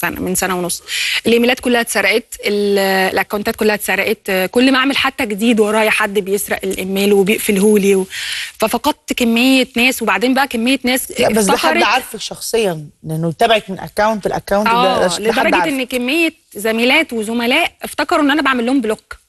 سنة من سنة ونص. ال emailات كلها اتسرقت ال- ال accountات كلها اتسرقت. آه، كل ما أعمل حتى جديد ورايا حد بيسرق الإيميل وبيقفلهولي و... ففقدت كمية ناس. وبعدين بقى كمية ناس لا بس ده حد عارفك شخصيا لأنه يتابعك من account ال account ده حد لدرجة. إن كمية زميلات وزملاء افتكروا إن أنا بعمل لهم block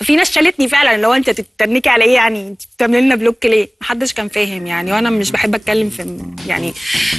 ففي ناس شالتني فعلا اللي هو أنت تتنكي على إيه يعني؟ أنت بتعملي لنا block ليه؟ محدش كان فاهم يعني وأنا مش بحب أتكلم في يعني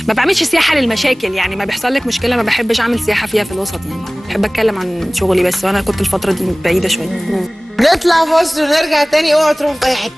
ما بعملش سياحة للمشاكل يعني ما بيحصل لك مشكلة ما بحبش أعمل سياحة فيها في الوسط يعني بحب أتكلم عن شغلي بس وأنا كنت الفترة دي بعيدة شوية. نطلع فاصل ونرجع تاني اوعوا تروحوا في أي حتة.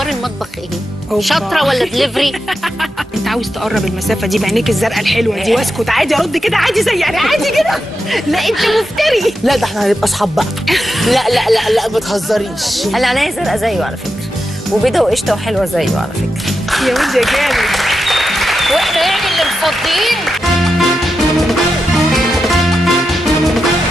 أخبار المطبخ إيه. شاطره ولا دليفري انت عاوز تقرب المسافة دي بعينيك الزرقاء الحلوة دي واسكت. عادي ارد كده عادي زي يعني عادي كده. لا انت مفتري. لا ده إحنا هنبقى اصحاب بقى. لا لا لا لا ما تهزريش. أنا عينيا زرقاء زيه على فكرة وبيضة وقشطة وحلوة زيه على فكرة. يا ولد يا جامد. وإحنا يعني اللي مصدين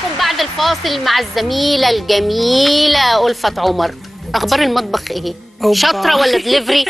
لكم بعد الفاصل مع الزميلة الجميلة ألفت عمر. أخبار المطبخ إيه. شاطرة ولا دليفري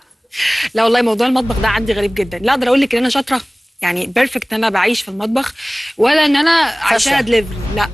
لا والله موضوع المطبخ ده عندي غريب جدا. لا أقدر أقول لك إن أنا شاطرة. يعني perfect إن أنا بعيش في المطبخ ولا إن أنا عايشاها دليفري لا.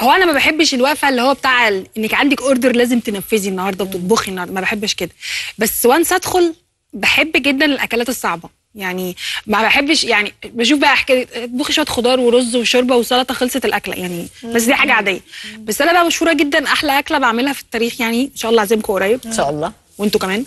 هو أنا ما بحبش الوقفة اللي هو بتاع إنك عندك order لازم تنفذي النهارده وتطبخي النهارده. ما بحبش كده. بس once أدخل بحب جدا الأكلات الصعبة. يعني ما بحبش يعني بشوف بقى حكايه اطبخي شوية خضار ورز وشوربة وسلطة خلصت الأكلة يعني بس دي حاجة عادية. بس أنا بقى مشهورة جدا أحلى أكلة بعملها في التاريخ يعني إن شاء الله اعزمكم قريب. إن شاء الله. وأنتوا كمان.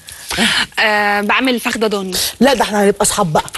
آه بعمل فخدة ضاني. لا ده إحنا هنبقى أصحاب بقى.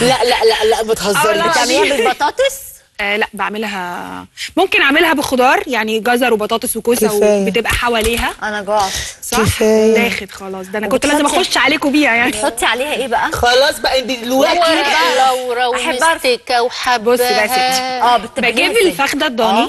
لا لا لا لا ما تهزريش. بتعمليها بالبطاطس؟ آه لا بعملها ممكن أعملها بخضار يعني جزر وبطاطس وكوسة. وبتبقى حواليها. أنا جوعت صح؟ كفاية. داخد خلاص. ده أنا كنت لازم أخش عليكم بيها يعني. بتحطي عليها إيه بقى؟ خلاص بقى دلوقتي أحب أعرف. ومستكه وحبه بصي بقى يا ستي. آه بجيب الفخدة الضاني.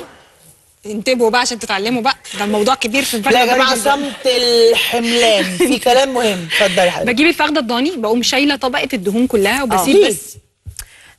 انتبهوا بقى عشان تتعلموا بقى. ده الموضوع كبير في الفخدة لا يا جماعة. صمت الحملان. في كلام مهم. اتفضلي يا حبيبي بجيب الفخدة الضاني بقوم شايلة طبقة الدهون كلها وبسيب ليه؟ بس.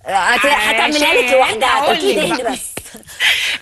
هتعملها لك لوحدها. أكيد هند بقى. بس.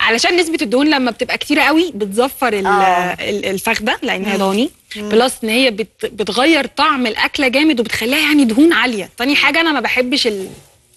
علشان نسبة الدهون لما بتبقى كتيرة قوي بتزفر آه. ال- الفخدة لانها ضاني. بلس إن هي بت بتغير طعم الأكلة جامد وبتخليها يعني دهون عالية. تاني حاجة أنا ما بحبش ال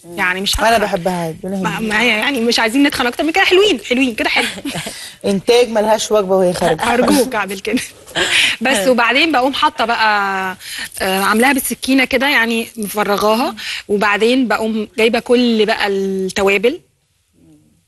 يعني مش أنا. بحبها ما يعني مش عايزين ندخل أكتر من كده حلوين حلوين كده حلو. إنتاج ملهاش وجبة وهي خارجة. أرجوك أعمل كده. بس وبعدين بقوم حاطة بقى آه، عاملاها بالسكينة كده يعني مفرغاها. وبعدين بقوم جايبة كل بقى التوابل.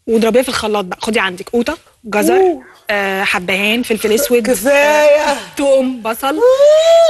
واضربيها في الخلاط بقى. خدي عندك قوطة جزر آه حبهان فلفل أسود كفاية. توم بصل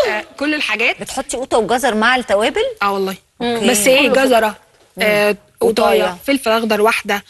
آه كل الحاجات. بتحطي قوطة وجزر مع التوابل؟ آه والله. بس إيه جزرة. آه قوطايه قوطاية. فلفل أخضر واحدة.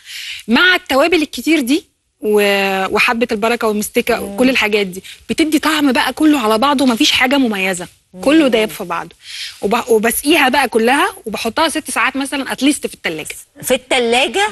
مع التوابل الكتير دي وحبة البركة والمستكة وكل الحاجات دي بتدي طعم بقى كله على بعضه مفيش حاجة مميزة. كله دايب في بعضه. وب- وبسقيها بقى كلها وبحطها ست ساعات مثلا at least في التلاجة. في التلاجة؟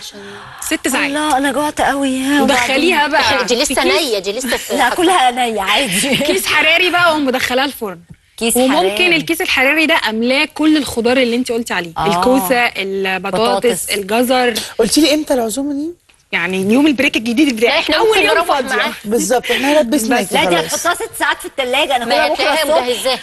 ست ساعات. الله أنا جوعت قوي ها ودخليها بقى. دي لسه نية دي لسه لا كلها نية عادي. كيس حراري بقى واقوم مدخلاه الفرن. كيس وممكن حراري. الكيس الحراري ده املاه كل الخضار اللي انت قلتي عليه. آه. الكوسة البطاطس. بطاطس. الجزر. قلتي لي إمتى العزومة دي؟ يعني اليوم ال break الجديد بتاعي إحنا أول يوم فاضية. معاه. بالظبط إحنا لبسناكي لا دي هتحطها ست ساعات في التلاجة أنا ما بكره مجهزاها.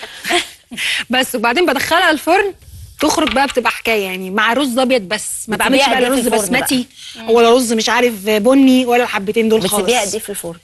بس وبعدين بدخلها الفرن تخرج بقى بتبقى حكاية يعني. مع رز أبيض بس. ما بعملش بقى لا رز بسمتي ولا رز مش عارف بني ولا الحبتين دول خالص. بتسيبيها قد إيه في الفرن.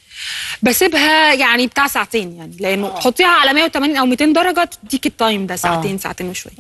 بسيبها يعني بتاع ساعتين يعني لأنه تحطيها على 180 أو 200 درجة تديك ال time ده ساعتين ساعتين وشوية.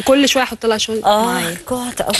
وكل شوية أحط لها شوية آه جوعت قوي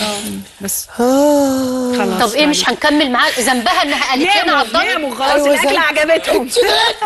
بس. آه. خلاص طب إيه مش هنكمل معاه ذنبها إنها قالت لنا ناموا عضلت ناموا خلاص أيوة الأكل زي- عجبتهم.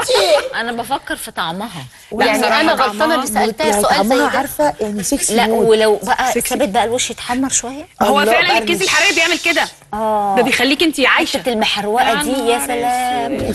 أنا بفكر في طعمها. يعني بصراحة أنا غلطانة اللي سألتها يعني سؤال زي طعمها ده. عارفة يعني سكسي لا. ولو بقى سكسي. ثابت بقى الوش يتحمر شوية. هو فعلا الكيس. الحراري بيعمل كده. آه. ده بيخليك انت عايشة. المحروقة دي يا سلام.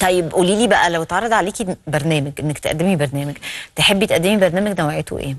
طيب قولي لي بقى لو اتعرض عليكي برنامج انك تقدمي برنامج تحبي تقدمي برنامج نوعيته إيه؟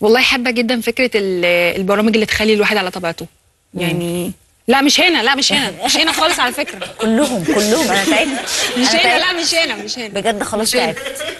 والله حابة جدا فكرة ال- البرامج اللي تخلي الواحد على طبيعته. يعني لا مش هنا لا مش هنا مش هنا خالص على فكرة. كلهم كلهم أنا تعبت. مش هنا. لا مش هنا مش هنا. بجد خلاص. تعبت.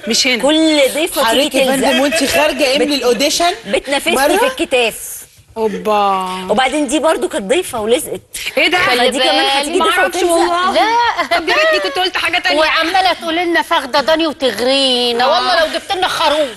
مش هنا. كل ضيفة تيجي حضرتك يا فندم وانت خارجة املي ال audition. بتنافسني؟ في الكتاف. أوبا. وبعدين دي برضو كانت ضيفة ولزقت. إيه ده؟ خلي دي كمان. هتيجي وتلزق والله. لا. طب يا ريتني كنت قلت حاجة تانية. وعمالة تقول لنا فاخدة ضاني وتغرينا. والله لو جبت لنا خروف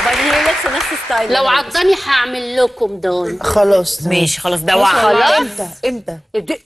وبعدين هي لابسه نفس style لو عضني هعمل لكم دول. خلاص ماشي خلاص ده وعد خلاص. إمتى؟ إمتى؟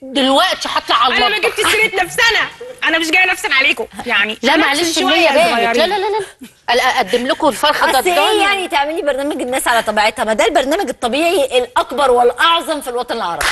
دلوقتي هطلع على أنا ما المطبخ جبت سيرة نفسنا. أنا مش جاية نفسنا عليكم. يعني لا معلش شوية النية بانت. لا لا لا لا. أقدم لكم الفرخه أصل إيه يعني تعملي برنامج الناس على طبيعتها. ما ده البرنامج الطبيعي الأكبر والأعظم في الوطن العربي.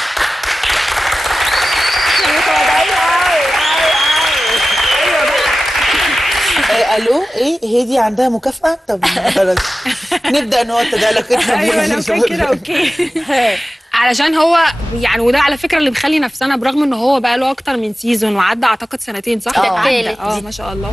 ألو إيه هدي عندها مكافأة؟ طب خلاص. نبدأ نوطد علاقتنا أيوه لو كان كده أوكي. علشان هو يعني وده على فكرة اللي مخلي نفسنة برغم إن هو بقى له أكتر من season وعدى أعتقد سنتين صح؟ التالت. آه ما شاء الله.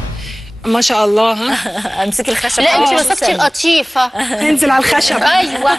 ما شاء الله ها؟ امسكي الخشب. لا أنت آه. مسكتي القطيفة. انزل على الخشب. أيوه.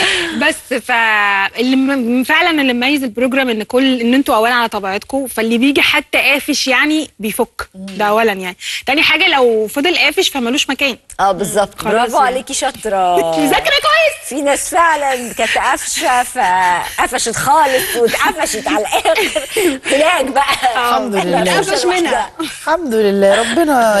بس فاللي فعلا اللي مميز ال program إن كل إن أنتوا اولا على طبيعتكم فاللي بيجي حتى قافش يعني بيفك. ده اولا يعني. تاني حاجة لو فضل قافش فمالوش مكان. آه بالظبط برافو يعني. عليكي شاطرة. مذاكرة كويس. في ناس فعلا كانت قافشه فقفشت خالص واتقفشت على الآخر. هناك بقى. الحمد لله. قفش منها. الحمد لله. ربنا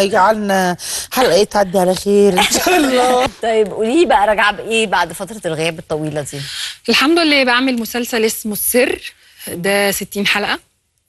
يجعلنا حلقة تعدي على خير إن شاء الله. طيب قولي لي بقى راجعه بإيه بعد فترة الغياب الطويلة دي؟ الحمد لله بعمل مسلسل اسمه السر. ده 60 حلقة.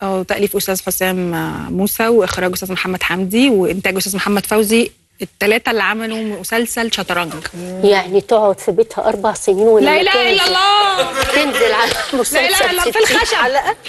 أو تأليف أستاذ حسام موسى وإخراج أستاذ محمد حمدي وإنتاج أستاذ محمد فوزي. الثلاثة اللي عملوا مسلسل شطرنج. يعني تقعد في بيتها أربع سنين ولما لا إله إلا تنزل- الله! تنزل على مسلسل لا إله إلا الله! في 60 الخشب!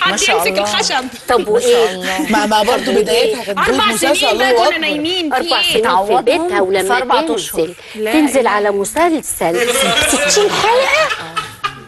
حد شاء يمسك الله. الخشب! طب وإيه؟ ما ما برضه بدايتها كانت أربع مسلسل سنين بقى الله كنا. نايمين أربع؟ سنين في بيتها ولما تنزل. تنزل. على مسلسل. 60 حلقة؟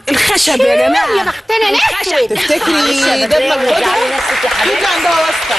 الخشب يا جماعة. يا بختنا الاسود تفتكري ده مجهودها يا حبيبتي. عندها واسطه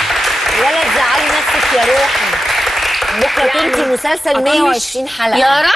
ولا تزعلي نفسك يا روحي. بكرة تنتي مسلسل 120 حلقة. يا رب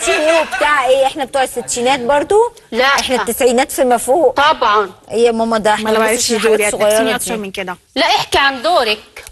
60 إيه وبتاع إيه إحنا بتوع الستينات برضو؟ لا. إحنا التسعينات فيما فوق. طبعا. إيه يا ماما ده إحنا ما في دوري صغيرة أكتر دي. من كده. لا احكي عن دورك.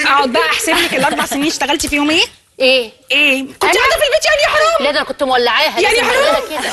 أقعد بقى أحسب لك الأربع سنين اشتغلتي فيهم إيه؟ إيه؟ إيه؟ كنت أنا؟ قاعدة في البيت يعني يا حرام! لا ده أنا كنت مولعاها. يعني حرام. كده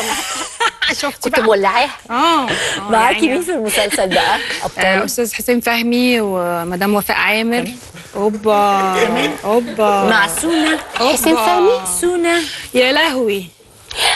شفتي كنت مولعاها. آه. معاكي يعني- مين في المسلسل بقى؟ آه، ابطال أستاذ حسين فهمي ومدام وفاء عامر. أوبا أوبا. مع سونا. حسين. فهمي؟ سونا. يا لهوي.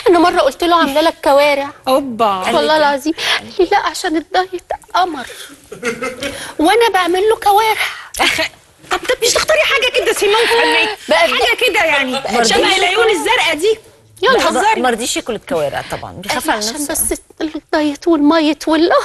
أنا مرة قلت له عاملة لك كوارع. أوبا. والله العظيم. قال لا عشان الدايت قمر. وأنا بعمل له كوارع. طب طب مش تختاري حاجة كده سيمون فهمي حاجة كده يعني. شبه العيون الزرقاء دي. يا لا، نهار ما رضيش ياكل الكوارع طبعا. بيخاف على عشان نفسه. بس الدايت والميت وال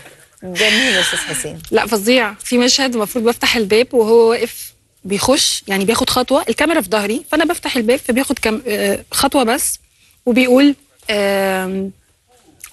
جميل يا أستاذ حسين. لا فظيع. في مشهد المفروض بفتح الباب وهو واقف بيخش يعني بياخد خطوة الكاميرا في ظهري فأنا بفتح الباب فبياخد كم آه، خطوة بس وبيقول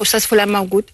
أستاذ فلان موجود.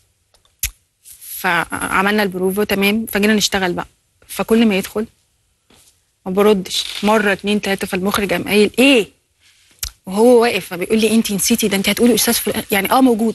فعملنا البروفا تمام. فجينا نشتغل بقى. فكل ما يدخل ما بردش. مرة اتنين تلاتة فالمخرج قام قايل إيه؟ وهو واقف فبيقول لي انت نسيتي ده انت هتقولي أستاذ فلان. يعني آه موجود.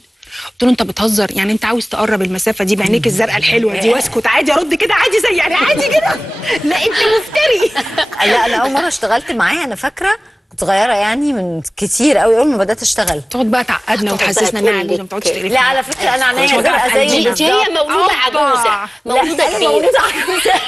قلت له انت بتهزر؟ يعني انت عاوز تقرب المسافة دي بعينيك الزرقاء الحلوة دي واسكت. عادي أرد كده عادي زي يعني عادي كده. لا انت مفتري. لا أنا أول مرة اشتغلت معاه. أنا فاكرة كنت صغيرة يعني من كتير قوي أول ما بدأت أشتغل. تقعد بقى تعقدنا وتحسسنا إنها عجوزه ما تقعدش تقرفنا لا على فكرة أنا عينيا زرقاء زي. دي هي مولوده عجوزة. مولوده كبيره مولوده عجوزة.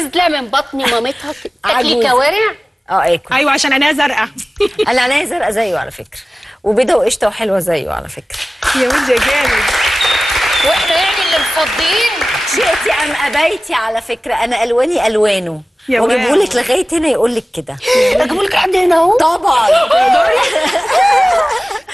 نازلة من بطن مامتها تاكلي. كوارع؟ آه اكل أيوه عشان عينيها زرقاء. أنا عينيا زرقاء زيه على فكرة. وبيضة وقشطة وحلوة زيه على فكرة. يا ولد يا جامد. وإحنا يعني اللي مفضيين. شئتي أم أبيتي على فكرة. أنا ألواني ألوانه. يا واجيبه لك. لغاية هنا يقول لك كده. أجيب لك لحد هنا أهو. طبعا.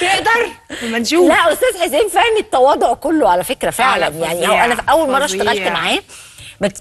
تقدر ما نشوف. لا أستاذ حسين فهمي التواضع كله على فكرة فعلا. لا، يعني أنا في أول مرة. اشتغلت معاه.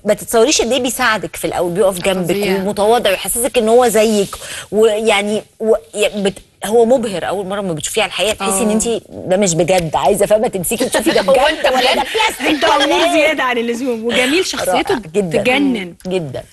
ما تتصوريش قد إيه بيساعدك في الأول بيقف جنبك. ومتواضع ويحسسك إن هو زيك ويعني و... ي- بت... هو مبهر أول مرة ما بتشوفيه على الحقيقة تحسي إن آه. انت ده مش بجد عايزة فاهمة تمسكي تشوفي ده بجد ولا ده بلاستيك انت ولا امور إيه؟ زيادة عن اللزوم وجميل شخصيته جدا. تجنن. جدا.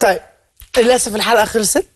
طيب للأسف الحلقة خلصت.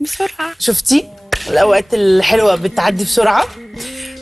بسرعة. شفتي الأوقات الحلوة بتعدي بسرعة.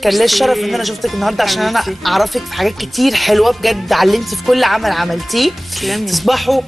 كان ليا الشرف إن أنا شفتك النهارده عشان أنا أعرفك في حاجات كتير حلوة بجد علمتي في كل عمل عملتيه. تسلمي. تصبحوا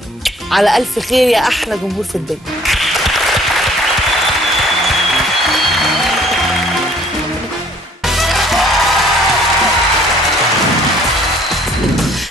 على ألف خير يا أحلى جمهور في الدنيا.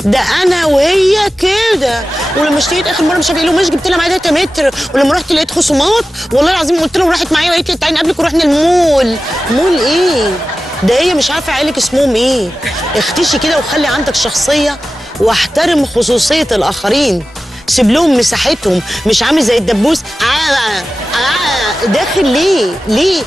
ده أنا وهي كده. ولما اشتريت آخر مرة مش عارفة إيه القماش جبت لها معايا 3 متر ولما رحت لقيت خصومات والله العظيم قلت لهم راحت معايا وقالت لي تعالي نقابلك ورحنا المول. مول إيه؟ ده هي مش عارفة عيالك اسمهم إيه. اختشي كده وخلي عندك شخصية واحترم خصوصية الآخرين. سيب لهم مساحتهم. مش عامل زي الدبوس. آه آه داخل ليه؟ ليه؟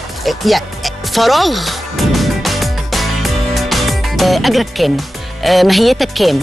فراغ. آه، أجرك كام؟ آه، ماهيتك كام؟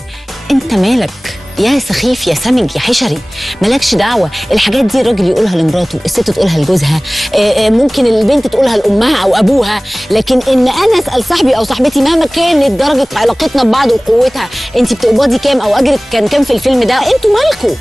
أنت مالك؟ يا سخيف يا سمج يا حشري. مالكش دعوة. الحاجات دي الراجل يقولها لمراته الست تقولها لجوزها آه، آه، ممكن البنت تقولها لأمها أو أبوها. لكن إن أنا أسأل صاحبي أو صاحبتي مهما كانت درجة علاقتنا ببعض وقوتها أنت بتقبضي كام أو أجرك كان كام في الفيلم ده؟ أنتوا مالكوا؟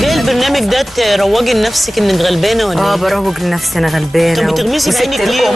جاي البرنامج ده تروجي لنفسك إنك غلبانة ولا آه إيه؟ بروج لنفسي أنا غلبانة طب بتغمسي في وست عينك ليه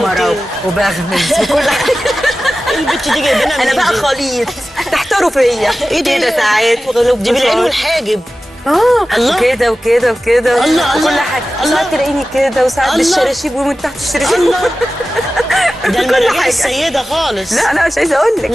وبغمز وكل حاجة. البت دي جايبينها أنا بقى؟ خليط تحتاروا فيا إيه ده؟ كده ساعات دي بالعين. والحاجب آه الله. وكده وكده. وكل حاجة الله. ساعات تلاقيني كده وساعات الله. بالشراشيب ومن تحت الشراشيب الله. ده المراجيح. السيدة خالص لا لا مش عايزة أقول لك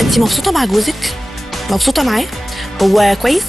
انت مبسوطة مع جوزك مبسوطة معاه هو كويس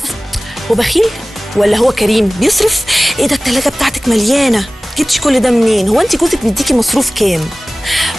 هو بخيل ولا هو كريم بيصرف إيه ده التلاجة بتاعتك مليانة جبتي كل ده منين؟ هو انت جوزك بيديكي مصروف كام؟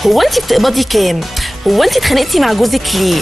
هو انت بتقبضي كام؟ هو انت اتخانقتي مع جوزك ليه؟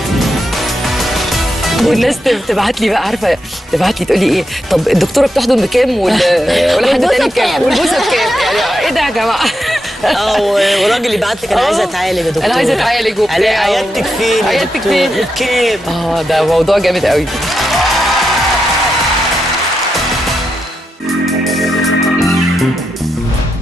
والناس تبعت لي بقى عارفة تبعت لي تقول لي إيه طب الدكتورة بتحضن بكام وال- ولا حد تاني بكام؟ والجوزة بكام؟ يعني إيه ده يا جماعة؟ آه و- وراجل يبعت لك أنا. عايزة اتعالج يا دكتور. أنا عايزة اتعالج وبتاع. عيادتك فين يا عيادتك؟ فين؟ بكام؟ آه ده موضوع جامد قوي.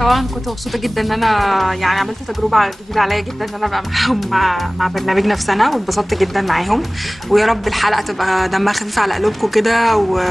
طبعا كنت مبسوطة جدا إن أنا يعني عملت تجربة جديدة عليا جدا إن أنا أبقى معاهم مع مع برنامج نفسنة واتبسطت جدا معاهم. ويا رب الحلقة تبقى دمها خفيف على قلوبكم كده و...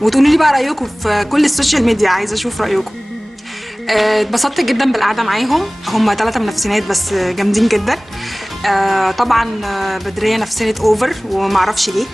وتقولوا لي بقى رأيكم في كل ال social media. عايزة أشوف رأيكم. اتبسطت جدا بالقعدة معاهم. هم ثلاثة منفسنات بس جامدين جدا. آه، طبعا آه، بدرية نفسنت over ومعرفش ليه.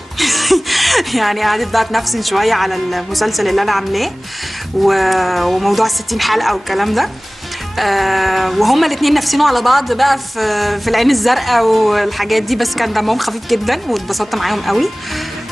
يعني قعدت بقى تنفسن شوية على المسلسل اللي أنا عاملاه وموضوع الستين حلقة والكلام ده. آه وهما الاثنين نفسينه على بعض بقى في في العين الزرقاء والحاجات دي بس كان دمهم خفيف جدا واتبسطت معاهم قوي.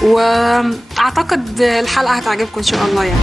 وأعتقد الحلقة هتعجبكم إن شاء الله يعني.